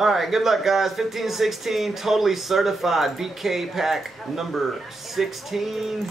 Alright, good luck guys. 1516 totally certified BK pack number 16.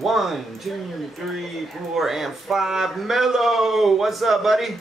One, two, three, four, and five. Mellow! What's up, buddy?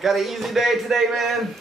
Got an easy day today, man.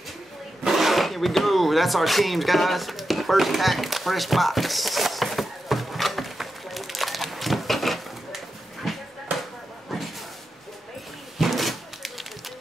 Here we go. That's our teams, guys. First pack, fresh box.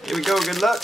Here we go. Good luck.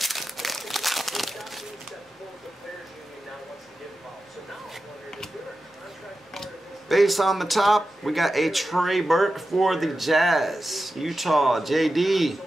Base on the top, we got a Trey Burke for the Jazz. Utah, JD.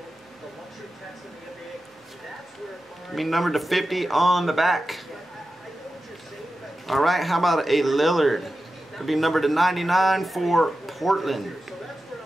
Me number to 50 on the back. All right, how about a Lillard? Could be number to 99 for Portland.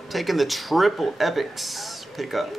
Taking the triple epics pickup.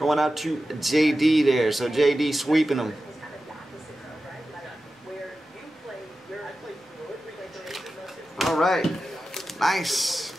Going out to JD there. So JD sweeping them. All right. Nice.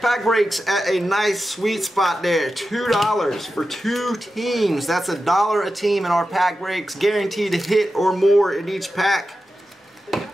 Pack breaks at a nice sweet spot there. $2 for two teams. That's a dollar a team in our pack breaks. Guaranteed to hit or more in each pack.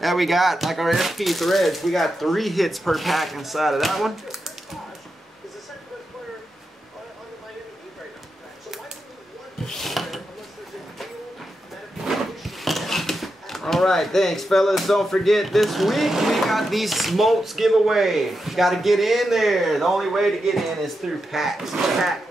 That we got, like our FP threads, we got three hits per pack inside of that one. Alright, thanks fellas. Don't forget this week we got these smokes giveaway. Gotta get in there. The only way to get in is through packs. Pack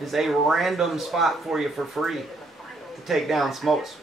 is a random spot for you for free to take down smokes.